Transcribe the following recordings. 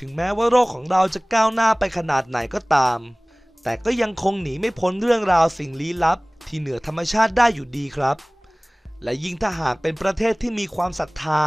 ถึงแม้ว่าโลกของเราจะก้าวหน้าไปขนาดไหนก็ตาม แต่ก็ยังคงหนีไม่พ้นเรื่องราวสิ่งลี้ลับ ที่เหนือธรรมชาติได้อยู่ดีครับ และยิ่งถ้าหากเป็นประเทศที่มีความศรัทธา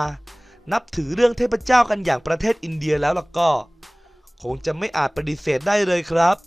นับถือเรื่องเทพเจ้ากันอย่างประเทศอินเดียแล้วล่ะก็ คงจะไม่อาจปฏิเสธได้เลยครับ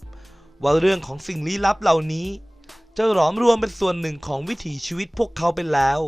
ว่าเรื่องของสิ่งลี้ลับเหล่านี้ จะหลอมรวมเป็นส่วนหนึ่งของวิถีชีวิตพวกเขาไปแล้ว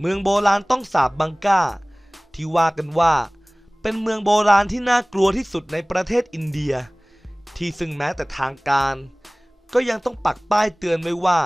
เมืองโบราณต้องสาบบังกาที่ว่ากันว่า เป็นเมืองโบราณที่น่ากลัวที่สุดในประเทศอินเดีย ที่ซึ่งแม้แต่ทางการ ก็ยังต้องปักป้ายเตือนไว้ว่า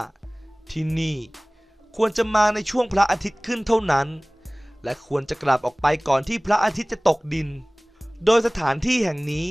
ที่นี่ควรจะมาในช่วงพระอาทิตย์ขึ้นเท่านั้น และควรจะกลับออกไปก่อนที่พระอาทิตย์จะตกดิน โดยสถานที่แห่งนี้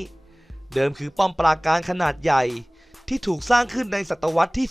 เดิมคือป้อมปราการขนาดใหญ่ที่ถูกสร้างขึ้นในศตวรรษที่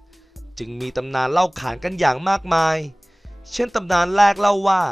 17 จึงมีตำนานเล่าขานกันอย่างมากมาย เช่นตำนานแรกเล่าว่า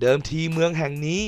เดิมทีเมืองแห่งนี้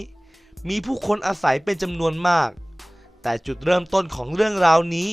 มีผู้คนอาศัยเป็นจำนวนมาก แต่จุดเริ่มต้นของเรื่องราวนี้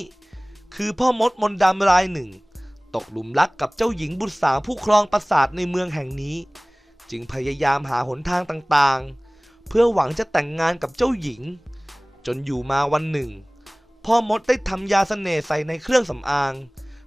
คือพ่อมดมนดำรายหนึ่ง ตกหลุมรักกับเจ้าหญิงบุตรสาวผู้ครองปราสาทในเมืองแห่งนี้ จึงพยายามหาหนทางต่างๆ เพื่อหวังจะแต่งงานกับเจ้าหญิง จนอยู่มาวันหนึ่ง พ่อมดได้ทำยาเสน่ห์ใส่ในเครื่องสำอาง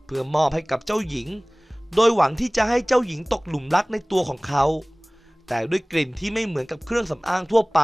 เพื่อมอบให้กับเจ้าหญิง โดยหวังที่จะให้เจ้าหญิงตกหลุมรักในตัวของเขา แต่ด้วยกลิ่นที่ไม่เหมือนกับเครื่องสำอางทั่วไป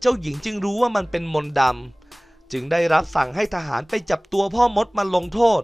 เจ้าหญิงจึงรู้ว่ามันเป็นมนต์ดำจึงได้รับสั่งให้ทหารไปจับตัวพ่อมดมาลงโทษ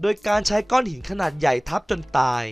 โดยการใช้ก้อนหินขนาดใหญ่ทับจนตาย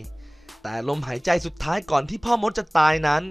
แต่ลมหายใจสุดท้ายก่อนที่พ่อมดจะตายนั้น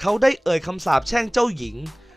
เขาได้เอ่ยคำสาปแช่งเจ้าหญิง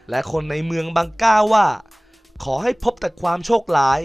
และคนในเมืองบางก้าว่า ขอให้พบแต่ความโชคร้าย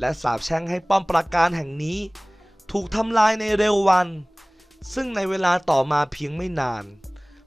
และสาปแช่งให้ป้อมปราการแห่งนี้ ถูกทำลายในเร็ววัน ซึ่งในเวลาต่อมาเพียงไม่นาน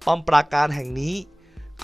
ป้อมปราการแห่งนี้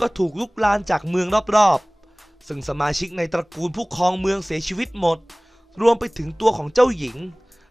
ก็ถูกลุกลานจากเมืองรอบๆ ซึ่งสมาชิกในตระกูลผู้ครองเมืองเสียชีวิตหมด รวมไปถึงตัวของเจ้าหญิง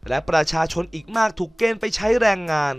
และประชาชนอีกมากถูกเกณฑ์ไปใช้แรงงาน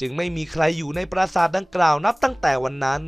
จึงไม่มีใครอยู่ในปราสาทดังกล่าวนับตั้งแต่วันนั้น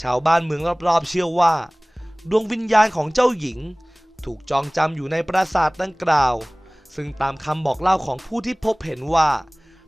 ชาวบ้านเมืองรอบๆ เชื่อว่า ดวงวิญญาณของเจ้าหญิง ถูกจองจำอยู่ในปราสาทดังกล่าว ซึ่งตามคำบอกเล่าของผู้ที่พบเห็นว่า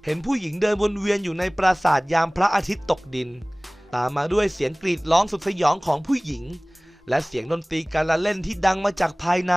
เห็นผู้หญิงเดินวนเวียนอยู่ในปราสาทยามพระอาทิตย์ตกดิน ตามมาด้วยเสียงกรีดร้องสุดสยองของผู้หญิง และเสียงดนตรีการละเล่นที่ดังมาจากภายใน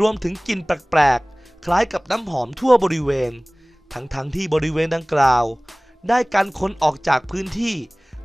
รวมถึงกลิ่นแปลกๆ คล้ายกับน้ำหอมทั่วบริเวณ ทั้งๆทที่บริเวณดังกล่าว ได้การคนออกจากพื้นที่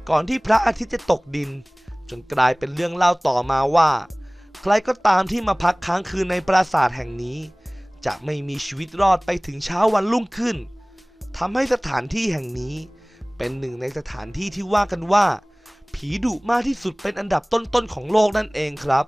ก่อนที่พระอาทิตย์จะตกดิน จนกลายเป็นเรื่องเล่าต่อมาว่า ใครก็ตามที่มาพักค้างคืนในปราสาทแห่งนี้ จะไม่มีชีวิตรอดไปถึงเช้าวันรุ่งขึ้นทำให้สถานที่แห่งนี้ เป็นหนึ่งในสถานที่ที่ว่ากันว่า ผีดุมากที่สุดเป็นอันดับต้นๆของโลกนั่นเองครับ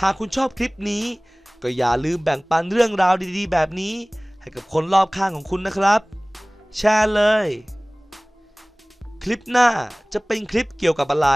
หากคุณชอบคลิปนี้ ก็อย่าลืมแบ่งปันเรื่องราวดีๆ แบบนี้ ให้กับคนรอบข้างของคุณนะครับ แชร์เลย คลิปหน้าจะเป็นคลิปเกี่ยวกับอะไร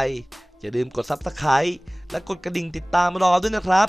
อย่าลืมกด Subscribe และกดกระดิ่งติดตามรอด้วยนะครับ